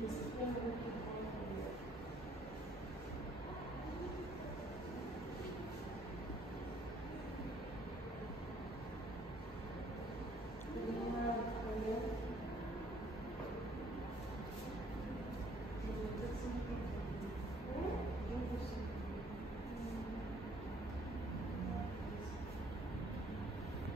this is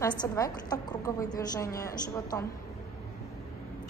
Настя, давай так круговые движения животом,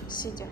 сидя.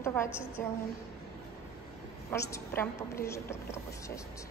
Ну, давайте сделаем. Можете прям поближе друг к другу сесть.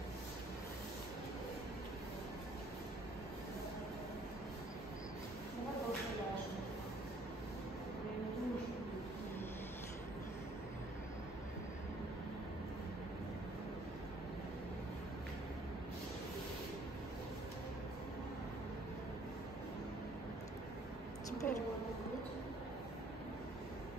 Теперь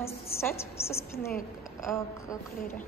Настя, сядь со спины э, к Клере.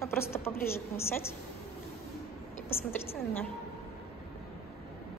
Ну, просто поближе к ней сядь. И посмотрите на меня.